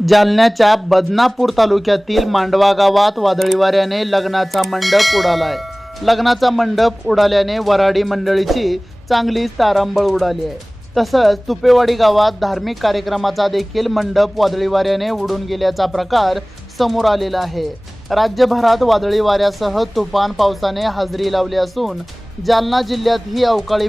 जालन्याच्या बदनापूर तालुक्यातील मांडवा गावात वादळी वाऱ्याने लग्नाचा मंडप उडालाय. लग्नाचा मंडप उडाल्याने वराडी मंडळीची चांगलीच तारांबळ उडाली आहे. तसंच तुपेवाडी गावात धार्मिक कार्यक्रमाचा देखील मंडप वादळी वाऱ्याने उडून गेल्याचा प्रकार समोर आलेला आहे. राज्यभरात वादळी वाऱ्यासह तुफान पावसाने हजेरी लावली असून जालना जिल्ह्यातही अवकाळी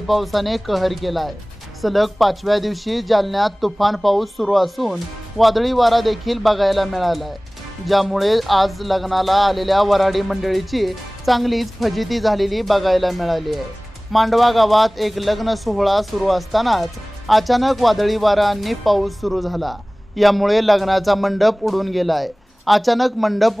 पावसाने कहर केला आहे सलग पाचव्या दिवशी जालन्यात तुफान पाऊस सुरू असून वादळी वारा देखील बघायला मिळाला आहे ज्यामुळे आज लग्नाला आलेल्या वराडी मंडळीची चांगलीच फजिती झालेली बघायला मिळाली आहे. मांडवा गावात एक लग्न सोहळा सुरू असतानाच अचानक वादळी वारा पाऊस सुरू झाला. यामुळे लग्नाचा मंडप उडून गेलाय. अचानक मंडप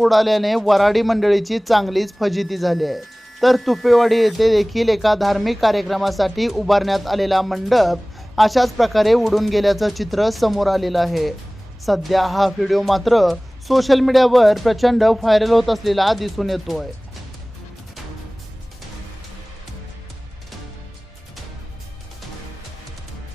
उडाल्याने वराडी मंडळीची चांगलीच फजिती झाली आहे. तर तुपेवाडी येथे देखील एका धार्मिक कार्यक्रमासाठी उभारण्यात आलेला मंडप अशाच प्रकारे उडून गेल्याचं चित्र समोर आलेलं आहे. सध्या हा व्हिडिओ मात्र सोशल मीडियावर प्रचंड व्हायरल होत असलेला दिसून येतो आहे